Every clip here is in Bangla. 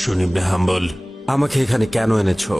সুনিবনে হাম্বল আমাকে এখানে কেন এনেছ?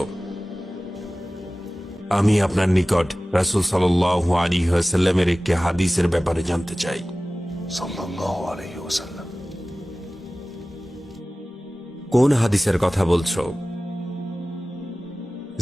আমি আপনার নিকট রাসুল সাল আলী সাল্লামের একটি হাদিসের ব্যাপারে জানতে চাই। কোন হাদিসের কথা বলছো?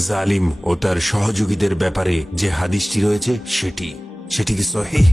জালিম ও তার সহযোগীদের ব্যাপারে যে হাদিসটি রয়েছে সেটি সেটি কি সহি?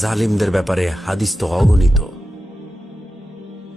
জালিমদের ব্যাপারে হাদিস তো অগণিত।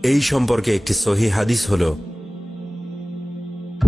এই সম্পর্কে একটি সহি হাদিস হল।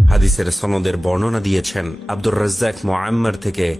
হাদিসের সনদের বর্ণনা দিয়েছেন আব্দুর রাজ্জাক মোয়াম্মার থেকে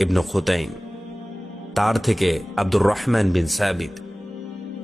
ইবনু খুতাইম। তার থেকে আব্দুর রহমান বিন সাবিদ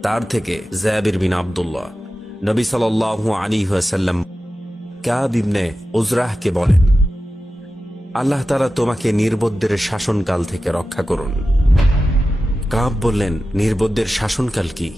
তার থেকে জাবির বিন আবদুল্লাহ। নবী সাল আলী সাল্লাম কাব ইবনে উজরাহকে বলেন, আল্লাহ তারা তোমাকে নির্বোধদের শাসনকাল থেকে রক্ষা করুন। কাব বললেন, নির্বোধদের শাসনকাল কি?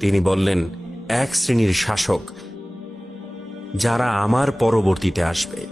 তিনি বললেন, এক শ্রেণির শাসক, যারা আমার পরবর্তীতে আসবে,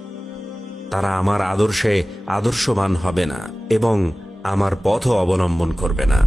তারা আমার আদর্শে আদর্শবান হবে না এবং আমার পথও অবলম্বন করবে না।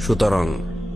সুতরাং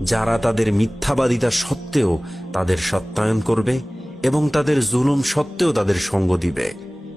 যারা তাদের মিথ্যাবাদিতা সত্ত্বেও তাদের সত্যায়ন করবে এবং তাদের জুলুম সত্ত্বেও তাদের সঙ্গ দিবে,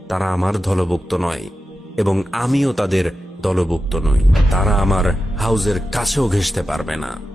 তারা আমার দলভুক্ত নয় এবং আমিও তাদের দলভুক্ত নই। তারা আমার হাউজের কাছেও ঘেসতে পারবে না।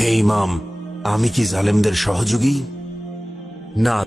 হে ইমাম আমি কি জালেমদের সহযোগী? না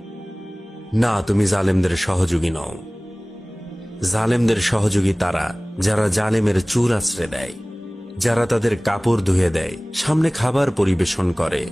না, তুমি জালেমদের সহযোগী নও। জালেমদের সহযোগী তারা, যারা জালেমের চুল আশ্রে দেয়, যারা তাদের কাপড় ধুয়ে দেয়, সামনে খাবার পরিবেশন করে।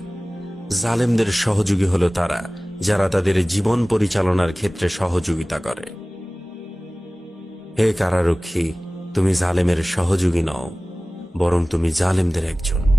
জালেমদের সহযোগী হলো তারা, যারা তাদের জীবন পরিচালনার ক্ষেত্রে সহযোগিতা করে। হে কারারক্ষী, তুমি জালেমের সহযোগী নও, বরং তুমি জালেমদের একজন।